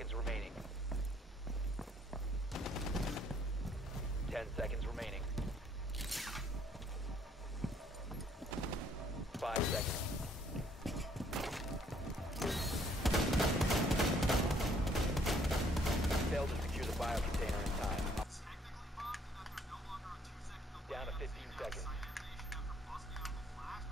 seconds remaining. Ten seconds remaining.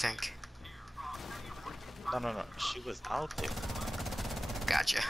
Think. No, no, no. She was out there. Gotcha.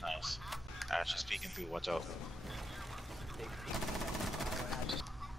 Nice. Actually speaking through, watch out.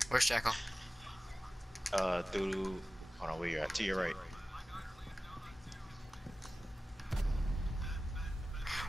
Where's Jackal? Uh, through. Hold on, where you at? To your right.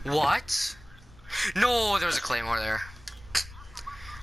What? No, there was a claymore there.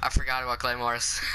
I forgot about claymores.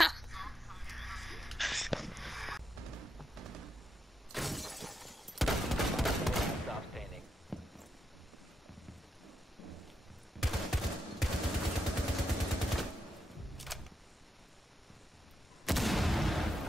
Last stop standing.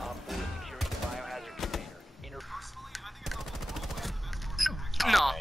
Op 4 is securing the biohazard container. Inter-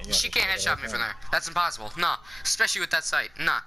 no, she can't headshot me from there. That's impossible. No, especially with that sight. Nah.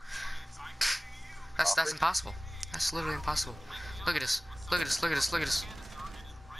That's that's impossible. That's literally impossible. Look at this. Look at this. Look at this. Look at this.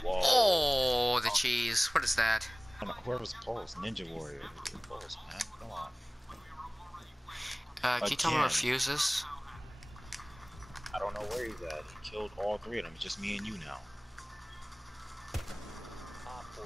Whoa. Oh, the cheese. What is that? Where was Pulse? Ninja Warrior. Pulse, man. Come on. Uh, can you tell me where Again. Fuse is? I don't know where he's at. He killed all three of them. It's just me and you now.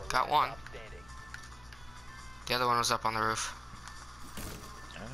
Got one. Stop standing. The other one was up on the roof. Alright.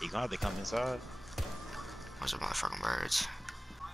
He gonna have to come inside. Those are motherfucking birds.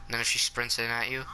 And then if she sprints in at you,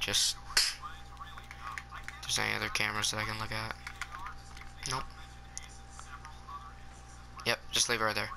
just. There's any other cameras that I can look at. Nope. Yep, just leave her right there.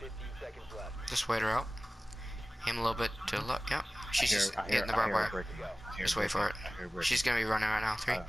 15 seconds left. Just wait her out. Aim a little bit to the left. Yep. She's hear- just I hear- hitting the I barbed wire. breaking. Go. I hear Just wait for it. breaking. I hear breaking. She's gonna be running right now. Three, Uh,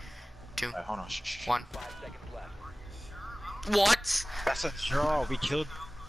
two, Alright, hold on. Shh, one. Five seconds left. What? That's a draw. We killed.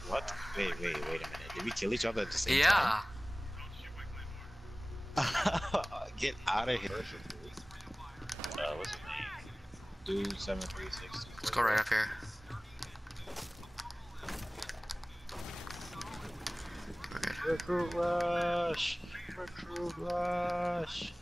What? Wait, wait, wait a minute. Did we kill each other at the same Yeah. time? Get out of here. Uh, what's his name? Dude, seven three six. Let's go right up here. We're. Recruit rush. Recruit rush.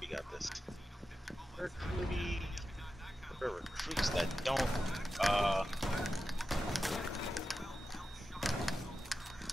We got this. Recruiting. For recruits that don't. Uh.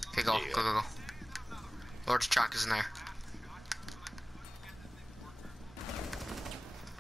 Okay, go, There go, go, go. Lord Chalk is in there.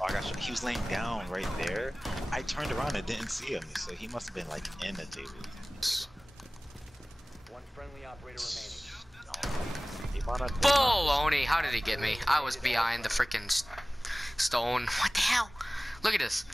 Oh, I got you. He was laying down right there. I turned around and didn't see him, so he must have been like in the table. One friendly operator remaining. He might Baloney! How did he get me? I was behind the freaking s- stone. What the hell? Look at this.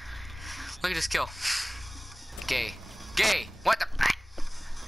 Look at this kill. Gay. Gay! What the?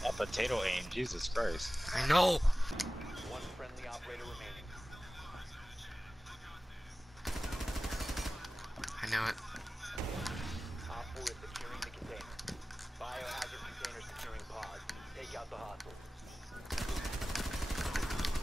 That potato aim, Jesus Christ. I know. One friendly operator remaining. I knew it. Op 4 is securing the container. Biohazard container securing pod. Take out the hostile.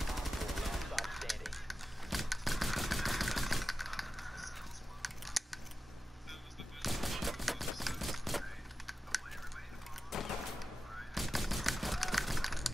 Op 4 last stop standing.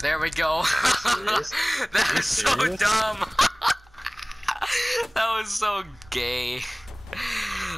There we go. that was so dumb. that was so gay.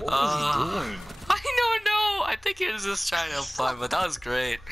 What was Uh, he doing? I don't know. I think he was just trying to have fun, but that was great.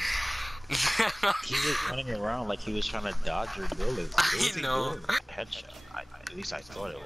He was running around like he was trying to dodge your bullets. I know. Headshot. I, at least I thought it was.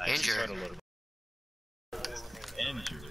I Injured. tried a little bit. 4 remaining. Injured.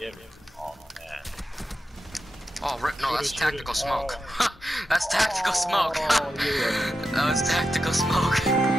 Yeah, man. Oh, no, that's tactical smoke. that's tactical oh, smoke. Oh, that was tactical smoke.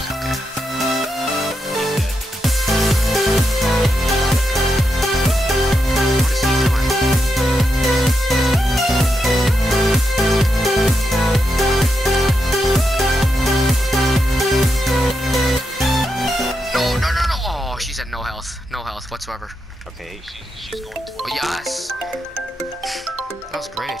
she's at no health. No health whatsoever. Okay, she, she's going to... Oh, yes! That was great.